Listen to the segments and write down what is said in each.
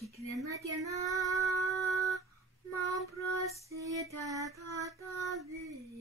Kiekviena diena man prasideda tavim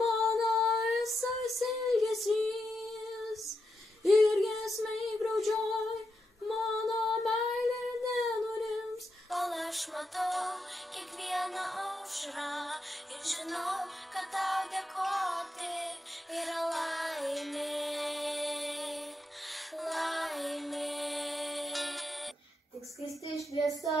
šviesa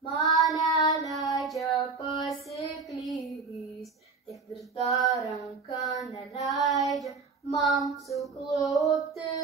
mane leidžia pasiklyst, tik tvirta ranka neleidžia man suklupti.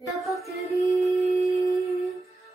Nepakely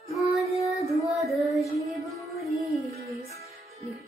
mane duoda žiburys, lyg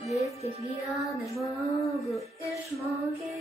kiekvieną žmogų išmokina.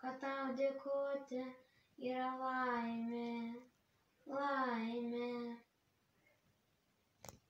Kad tau dėkoti yra laimė, laimė.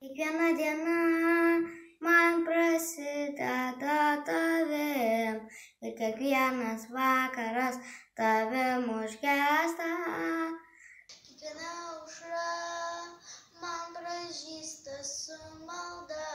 Kiekviena diena man prasideda tavim ir kiekvienas vakaras tavim užgesta. Kiekviena aušra man pražįsta su malda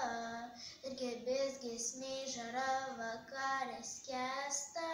ir gerbės giesmiai žara vakarės kesta.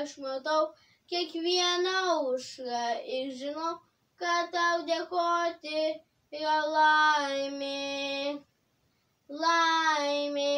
Aš matau kiekvieną aušrą ir žinau, kad tau dėkoti yra laimė, laimė.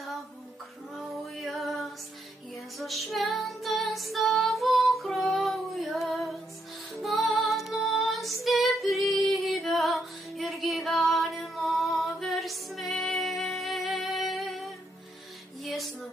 Tavo kraujas, Jėzus šventas tavo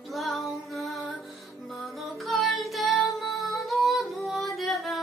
nuplauna mano kaltę, mano nuodėmę,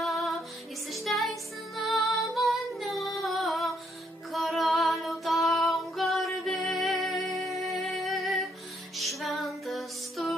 jis išteisina mane, karalių tau garbė. Šventas tu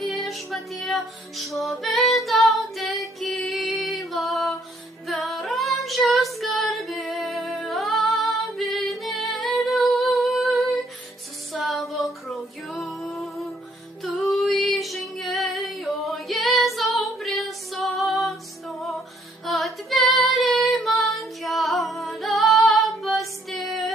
viešpatie, šlovė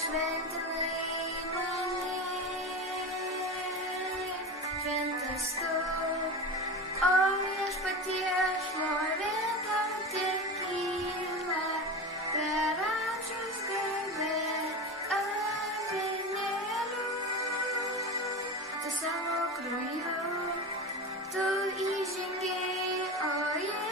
pašventinai mane. Šventas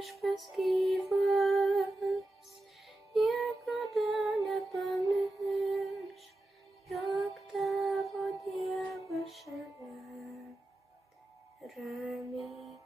viešpas gyvas. Niekada nepamirš, jog tavo Dievas šalia. paprasta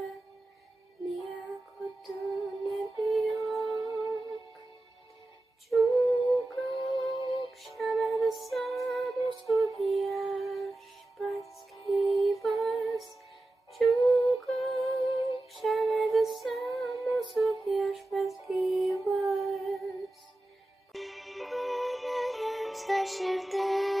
staşırdı.